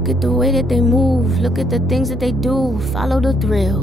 Look at the way that they move, look at the things that they do. Follow the thrill.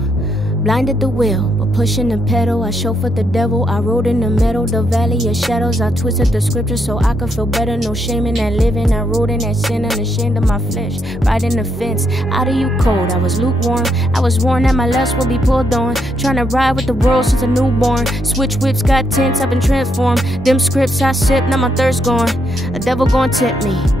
Blinded the wheel, but pushing the pedal. I chauffeured the devil. I rode in the meadow, the valley of shadows. I twisted the scripture so I could feel better. No shame in that living. I rode in that sin, unashamed of my flesh. Riding the fence, out of you cold. I was lukewarm. I was warned that my lust will be pulled on. Trying to ride with the world since a newborn. Switch whips got tense, I've been transformed. Them scripts I sip, now my thirst gone. A devil gon' tempt me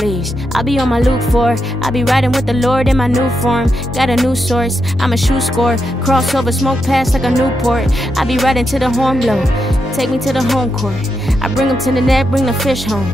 please. I'll be on my loop for. I'll be riding with the Lord in my new form. Got a new source, I'm a shoe score. Crossover, smoke past like a Newport. I'll be riding to the horn blow. Take me to the home court. I bring them to the net, bring the fish home.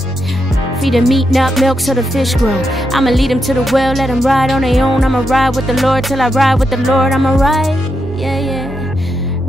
Feed them meat, nut, milk so the fish grow. I'ma lead them to the well, let them ride on their own. I'ma ride with the Lord till I ride with the Lord. I'ma ride, yeah, yeah.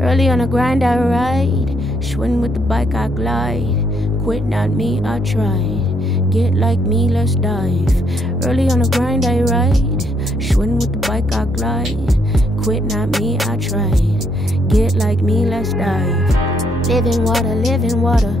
Early on the grind, I ride. Schwinn with the bike, I glide. Quit, not me, I tried. Get like me, let's dive. Early on the grind, I ride. Schwinn with the bike, I glide. Quit, not me, I tried. Get like me, let's dive. Living water, living water.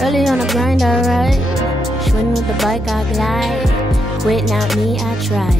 Early on the grind, I ride. Schwinn with the bike, I glide. Quit, not me, I try.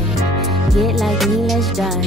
Get like me, let's dive.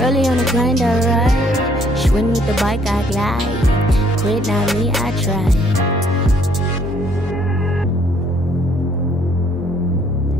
Early on the grind, I ride. Schwinn with the bike, I glide. Quit, not me, I try.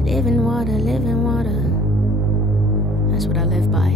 Living water, living water. That's what I live by.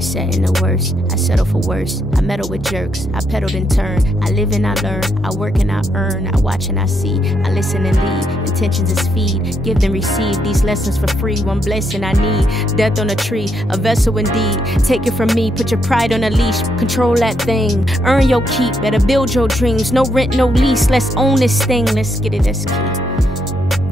Set in the worst, I settle for worse. I meddle with jerks, I pedal and turn. I live and I learn, I work and I earn. I watch and I see, I listen and lead. Intentions is feed, give and receive these lessons for free. One blessing I need, death on a tree, a vessel indeed. Take it from me, put your pride on a leash, control that thing. Earn your keep, better build your dreams. No rent, no lease, let's own this thing. Let's get it, that's key.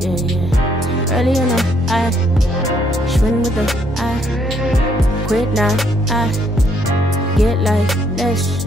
Yeah, yeah. Early on the I Schwinn with the quit now. I get like this.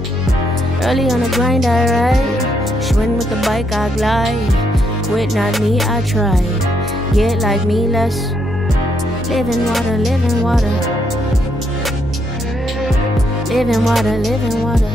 Early on the grind, I ride. Schwinn with the bike, I glide. Quit not me, I try. Get like me, less. Living water, living water. Living water, living water.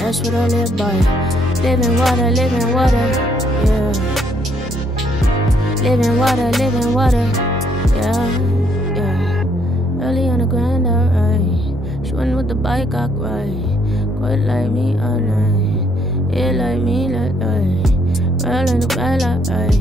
That's what I live by. Live in water, live in water. Yeah. Live in water, live in water. Yeah. The grind, I ride. Schwinn with the bike, I cry. Quit like me all night. Yeah, like me, like I. Roll in the grind, like I.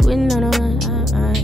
Quit not on my eye.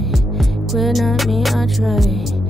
Quit not me, I try.